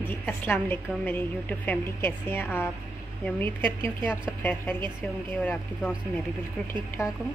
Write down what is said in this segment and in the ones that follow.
जी, अस्सलाम वालेकुम। मेरे यूट्यूब फैमिली कैसे हैं आप? मैं उम्मीद करती हूँ कि आप सब खैर खैरियत से होंगे और आपकी दुआओं से मैं भी बिल्कुल ठीक ठाक हूँ।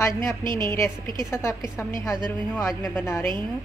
आज मैं अपनी नई रेसिपी के साथ आपके सामने हाज़िर हुई हूँ। आज मैं बना रही हूँ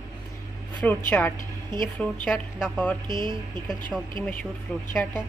फ्रूट चाट ये फ्रूट चाट लाहौर के ईगल चौक की मशहूर फ्रूट चाट है।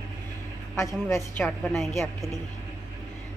आज हम वैसे चाट बनाएँगे आपके लिए।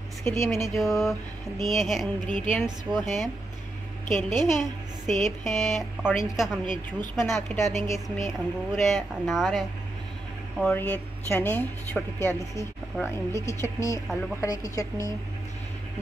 इसके लिए मैंने जो लिए हैं इंग्रेडिएंट्स वो हैं केले हैं, सेब हैं ऑरेंज का हम ये जूस बना के डालेंगे, इसमें अंगूर है, अनार है और ये चने, छोटी प्याली सी और इमली की चटनी, आलू बुखारे की चटनी।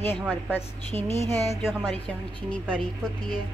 ये हमारे पास चीनी है, जो हमारी जहाँ चीनी बारीक होती है।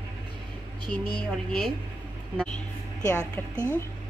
चीनी और ये तैयार करते हैं।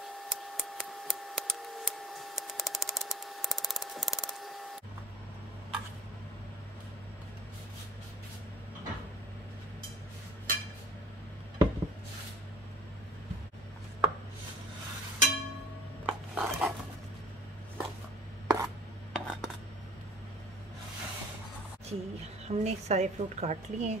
जी, हमने सारे फ्रूट काट लिए हैं।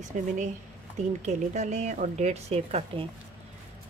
इसमें मैंने तीन केले डाले हैं और डेढ़ सेब काटे हैं।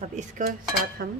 अब इसके साथ हम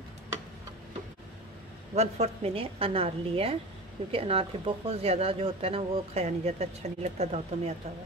वन फोर्थ मैंने अनार लिया है, क्योंकि अनार पे बहुत ज़्यादा जो होता है ना, वो खाया नहीं जाता अच्छा नहीं लगता, दांतों में आता हुआ।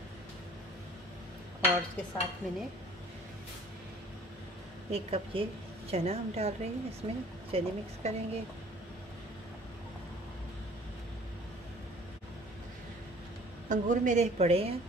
और इसके साथ मैंने एक कप ये चना हम डाल रहे हैं, इसमें चने मिक्स करेंगे। अंगूर मेरे बड़े हैं।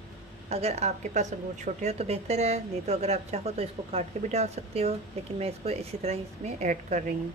अगर आपके पास अंगूर छोटे हो तो बेहतर है, नहीं तो अगर आप चाहो तो इसको काट के भी डाल सकते हो, लेकिन मैं इसको इसी तरह इसमें ऐड कर रही हूँ।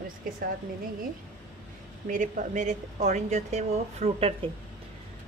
और इसके साथ ये मेरे मेरे ऑरेंज जो थे वो फ्रूटर थे।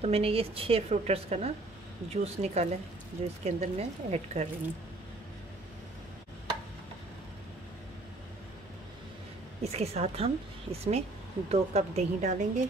तो मैंने ये छः फ्रूटर्स का ना जूस निकाला जो इसके अंदर मैं ऐड कर रही हूँ। इसके साथ हम इसमें दो कप दही डालेंगे,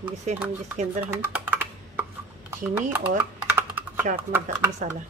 जिसे हम, जिसके अंदर हम चीनी और चाट मसाला,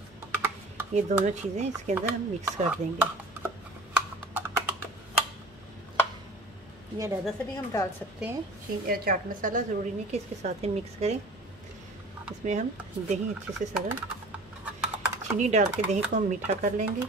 ये दोनों चीज़ें इसके अंदर हम मिक्स कर देंगे। ये अलहदा से भी हम डाल सकते हैं, चीनी चाट मसाला ज़रूरी नहीं कि इसके साथ ही मिक्स करें। इसमें हम दही अच्छे से सारा, चीनी डाल के दही को हम मीठा कर लेंगे।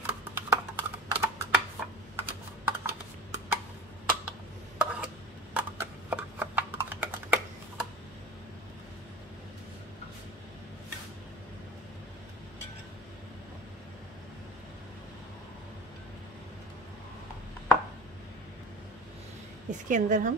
इसके अंदर हम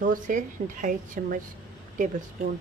दो से ढाई चम्मच टेबल स्पून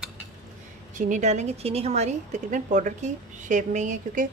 चीनी डालेंगे। चीनी हमारी तकरीबन पाउडर की शेप में ही है, क्योंकि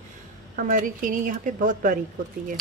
हमारी चीनी यहाँ पे बहुत बारीक होती है।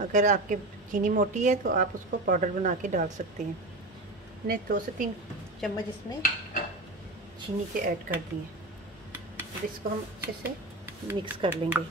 अगर आपके चीनी मोटी है तो आप उसको पाउडर बना के डाल सकते हैं। मैंने दो से तीन चम्मच इसमें चीनी के ऐड कर दिए। अब इसको हम अच्छे से मिक्स कर लेंगे।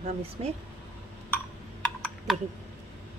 अब हम इसमें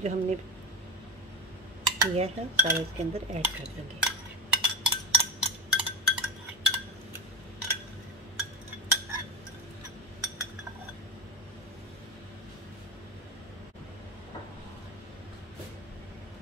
जो हमने किया है सारा इसके अंदर ऐड कर देंगे।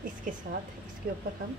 इसके साथ, इसके ऊपर हम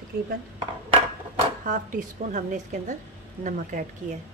तकरीबन हाफ़ टी स्पून हमने इसके अंदर नमक ऐड किया है।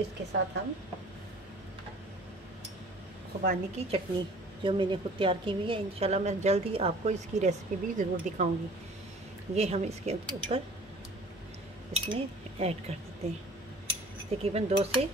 इसके साथ हम खुबानी की चटनी जो मैंने खुद तैयार की हुई है। इंशाल्लाह मैं जल्द ही आपको इसकी रेसिपी भी ज़रूर दिखाऊँगी। ये हम इसके ऊपर इसमें ऐड कर देते हैं। तकरीबन दो से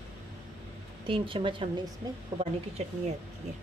तीन चम्मच हमने इसमें खुबानी की चटनी ऐड की है।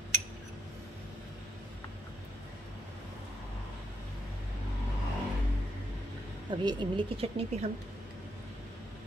अब ये इमली की चटनी भी हम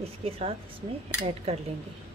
इसके साथ इसमें ऐड कर लेंगे।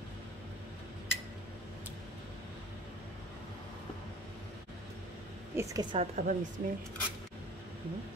इसके साथ अब हम इसमें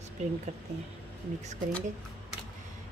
स्प्रिंग करते हैं मिक्स करेंगे।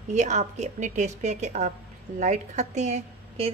ये आपके अपने टेस्ट पे है कि आप लाइट खाते हैं कि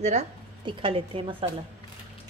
ज़रा तीखा लेते हैं मसाला।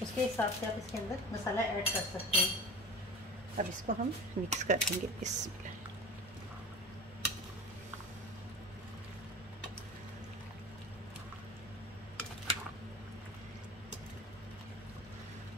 उसके हिसाब से आप इसके अंदर मसाला ऐड कर सकते हैं। अब इसको हम मिक्स कर देंगे। इस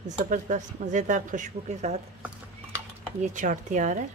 ज़बरदस्त, मज़ेदार खुशबू के साथ ये चाट तैयार है।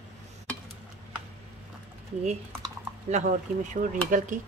ये लाहौर की मशहूर रीगल की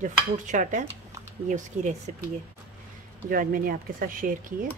जो फ्रूट चाट है, ये उसकी रेसिपी है, जो आज मैंने आपके साथ शेयर की है।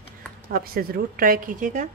आप इसे ज़रूर ट्राई कीजिएगा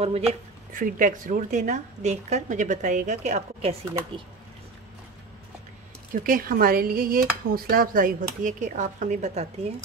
और मुझे फीडबैक ज़रूर देना, देखकर मुझे बताइएगा कि आपको कैसी लगी। क्योंकि हमारे लिए ये एक हौसला अफजाई होती है कि आप हमें बताते हैं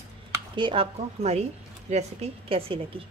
कि आपको हमारी रेसिपी कैसी लगी।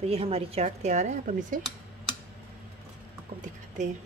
तो ये हमारी चाट तैयार है अब हम इसे आपको दिखाते हैं।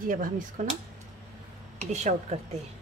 जी अब हम इसको ना डिश आउट करते हैं।